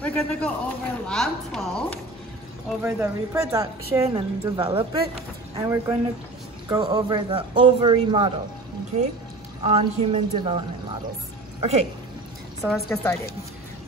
we're gonna go over lab 12, over the reproduction and develop it, and we're going to go over the ovary model, okay, on human development models. Okay, so let's get started.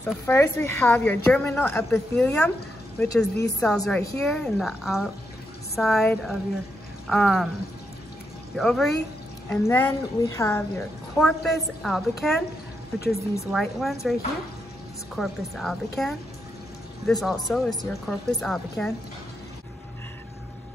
So first we have your germinal epithelium, which is these cells right here in the outside of your, um, your ovary. And then we have your corpus albicans, which is these white ones right here. It's corpus albicans. This also is your corpus albicans.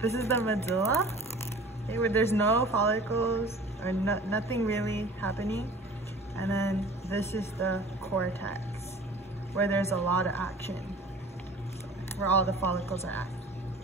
This is the medulla, okay, where there's no follicles or no, nothing really happening. And then this is the cortex, where there's a lot of action, where all the follicles are at,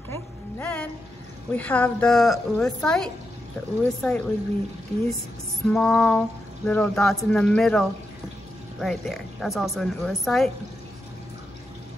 okay? And then we have the oocyte. The oocyte would be these small little dots in the middle right there. That's also an oocyte.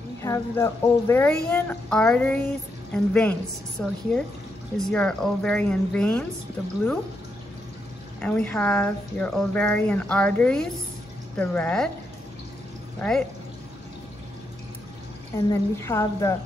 We have the ovarian arteries and veins. So here is your ovarian veins, the blue. And we have your ovarian arteries, the red, right? And then we have the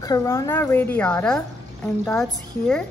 corona radiata, and that's here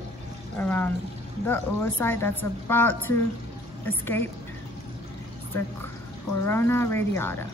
around the oocyte that's about to escape the corona radiata.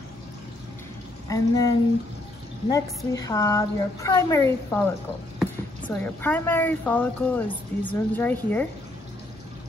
And then next we have your primary follicle. So your primary follicle is these ones right here.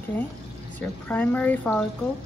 Okay, it's your primary follicle.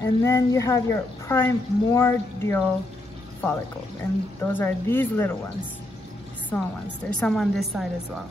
And then you have your primordial follicle. And those are these little ones, small ones. There's some on this side as well.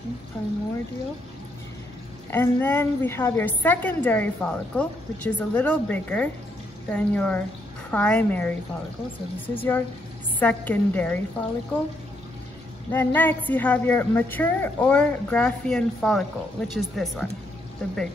Okay, primordial. And then we have your secondary follicle, which is a little bigger than your primary follicle. So this is your secondary follicle. Then next you have your mature or Graafian follicle, which is this one, the big.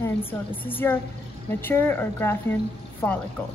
And so this is your mature or Graafian follicle.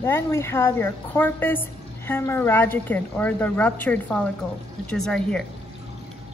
Then we have your corpus hemorrhagicum or the ruptured follicle, which is right here.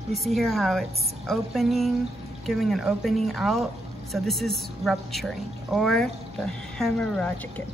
You see here how it's opening, giving an opening out. So this is rupturing or the hemorrhagic.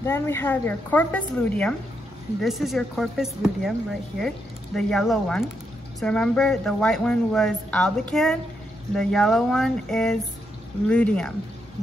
Then we have your corpus luteum. This is your corpus luteum right here, the yellow one. So remember the white one was albicans, the yellow one is luteum,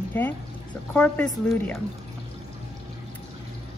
okay? So corpus luteum.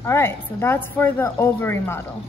All right, so that's for the ovary model.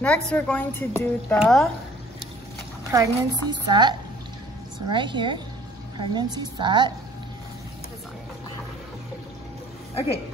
Next, we're going to do the pregnancy set. So right here, pregnancy set. Okay,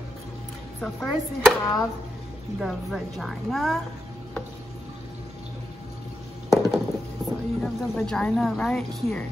so first we have the vagina. So you have the vagina right here.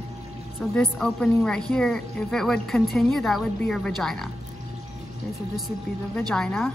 So this opening right here, if it would continue, that would be your vagina. Okay, so this would be the vagina.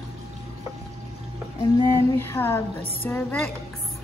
And then we have the cervix.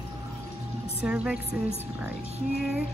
The cervix is right here.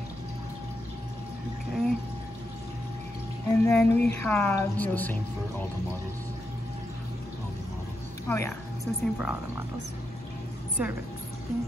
Okay. And then we have It's the same for all the models. All the models. Oh yeah, it's the same for all the models. Cervix. Okay.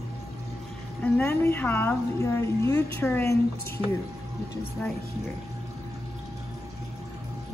And then we have your uterine tube, which is right here.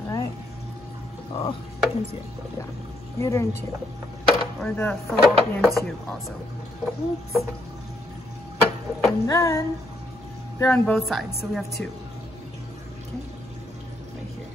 Alright? Oh, you can see it. Yeah. Uterine tube or the fallopian tube also. Oops. And then they're on both sides, so we have two. Okay, right here.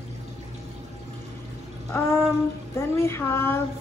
Um, then we have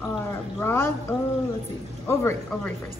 our broad, oh, let's see, ovary, ovary first.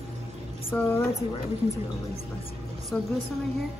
So let's see where we can see ovaries first. So this one right here,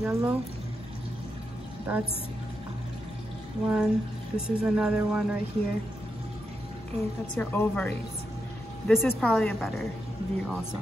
yellow, that's one. This is another one right here. Okay, that's your ovaries. This is probably a better view also.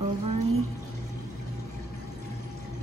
ovary,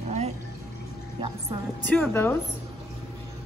right? Yeah, so two of those.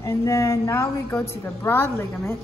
And then now we go to the broad ligament.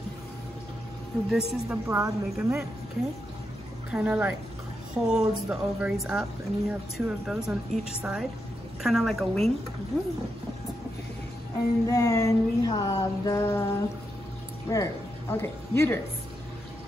So this is the broad ligament, okay? Kind of like holds the ovaries up and we have two of those on each side. Kind of like a wing. And then we have the, where Okay, uterus.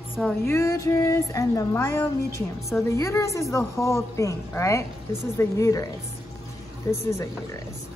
So uterus and the myometrium. So the uterus is the whole thing, right? This is the uterus. This is a uterus.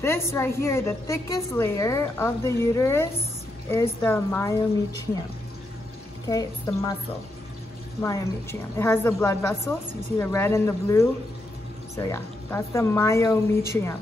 This right here, the thickest layer of the uterus is the myometrium. okay? It's the muscle, myometrium. It has the blood vessels. You see the red and the blue? So yeah, that's the myometrium,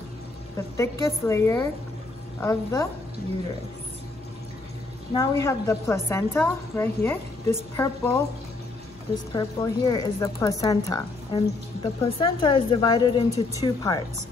the thickest layer of the uterus. Now we have the placenta right here. This purple, this purple here is the placenta. And the placenta is divided into two parts.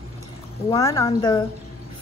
One on the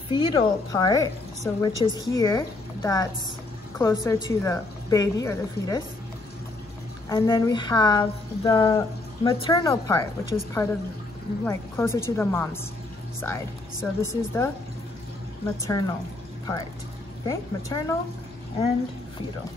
fetal part, so which is here, that's closer to the baby or the fetus. And then we have the maternal part, which is part of like closer to the mom's side. So this is the maternal part, okay? Maternal and fetal.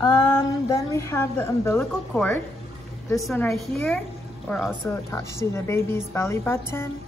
Um, then we have the umbilical cord. This one right here, or also attached to the baby's belly button,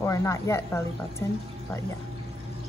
or not yet belly button, but yeah,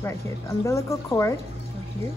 right here, umbilical cord, so here.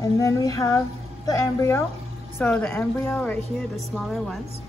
And then we have the embryo. So the embryo right here, the smaller ones,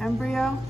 embryo,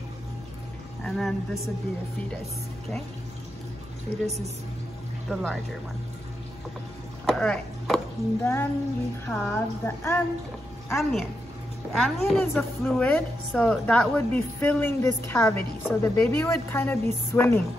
and then this would be the fetus, okay? Fetus is the larger one. All right, and then we have the am amnion. Amnion is a fluid, so that would be filling this cavity. So the baby would kind of be swimming.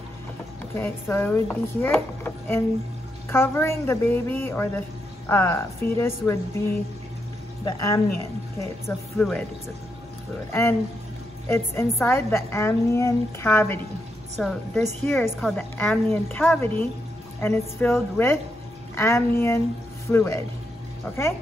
Okay, so it would be here, and covering the baby or the uh, fetus would be the amnion. Okay, it's a fluid, it's a fluid. And it's inside the amnion cavity. So this here is called the amnion cavity and it's filled with amnion fluid, okay?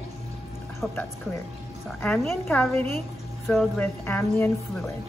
I hope that's clear. So amnion cavity filled with amnion fluid.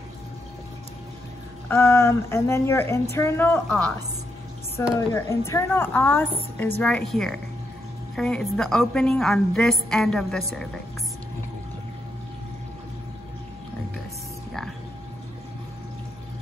Um, and then your internal os. So your internal os is right here, okay? It's the opening on this end of the cervix. Like this, yeah.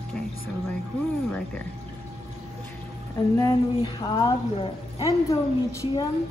Okay, so like, whoo, right there. And then we have your endometrium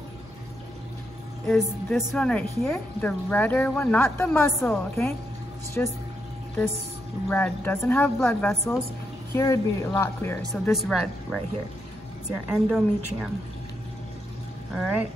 is this one right here, the redder one, not the muscle, okay? It's just this red, doesn't have blood vessels. Here would be a lot clearer. So this red right here, it's your endometrium. All right,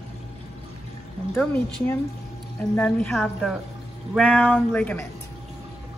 endometrium. And then we have the round ligament.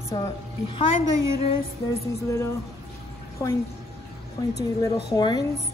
So behind the uterus, there's these little point, pointy little horns,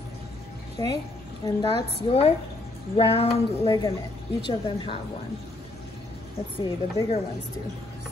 okay? And that's your round ligament. Each of them have one. Let's see, the bigger ones do.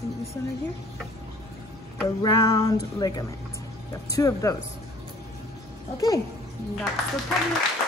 See this one right here? The round ligament. You have two of those. Okay, that's the pelvis.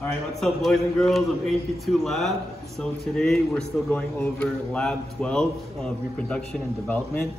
All right, what's up boys and girls of AP2 Lab? So today we're still going over Lab 12 of reproduction and development,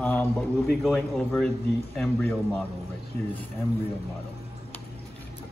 um, but we'll be going over the embryo model right here, the embryo model.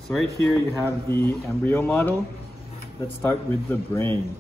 So right here you have the embryo model. Let's start with the brain.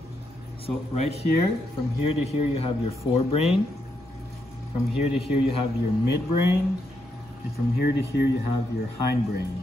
So right here, from here to here you have your forebrain. From here to here you have your midbrain. And from here to here you have your hindbrain.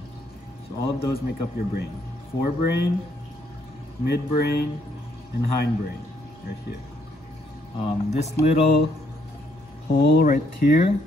So all of those make up your brain forebrain, midbrain, and hindbrain right here. Um, this little hole right here,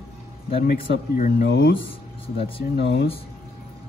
that makes up your nose. So that's your nose.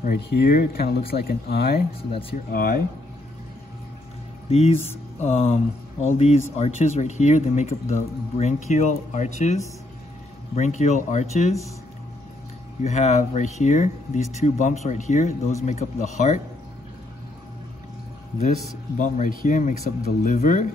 Right here, it kind of looks like an eye. So that's your eye. These, um, all these arches right here, they make up the branchial arches. Branchial arches. You have right here, these two bumps right here, those make up the heart. This bump right here makes up the liver.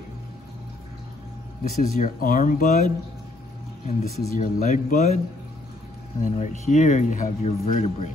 This is your arm bud, and this is your leg bud. And then right here, you have your vertebrae.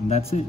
And that's it.